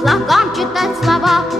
слогам читать слова.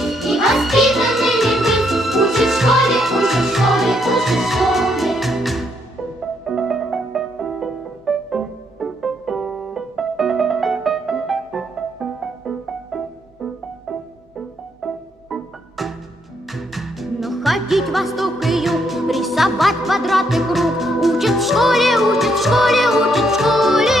ходить восток и юг, рисовать квадраты круг. Учат в школе, учат в школе, учат в школе.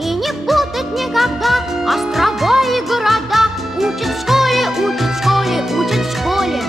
И не путать никогда острова и города. Учат в школе, учат в школе, учат в школе.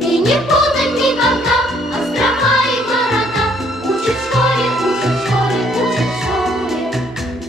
И не путать никогда острова и города. Учат в школе, учат в школе, учат в школе.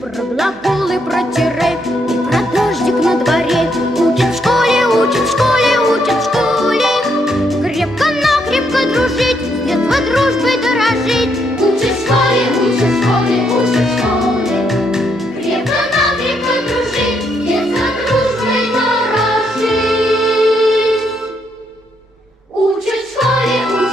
Про глаголы, про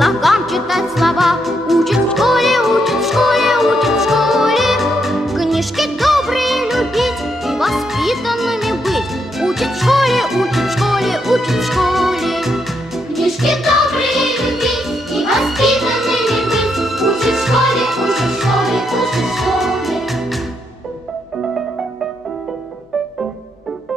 Ahlak gamçı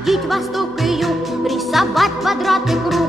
Осветить восток и юг, Рисовать квадраты круг.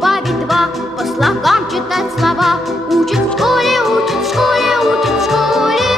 бабе два. По слогам читать слова. Учит в школе, учит в школе, учит в школе.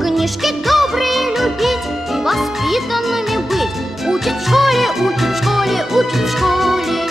Книжки добрые любить И воспитанными быть. Учит в школе, учит в школе, учит в школе.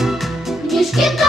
Книжки добрые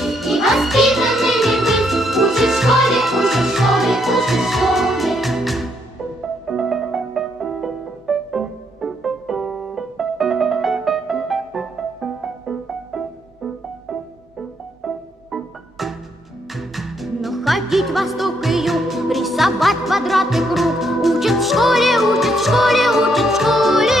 Юг, восток и юг, рисовать квадрат и круг. Учат в школе, учат в школе, учат в школе.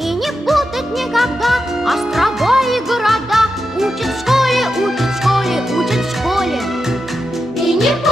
И не путать никогда острова и города. Учат в школе, учат в школе, учат в школе. И не путать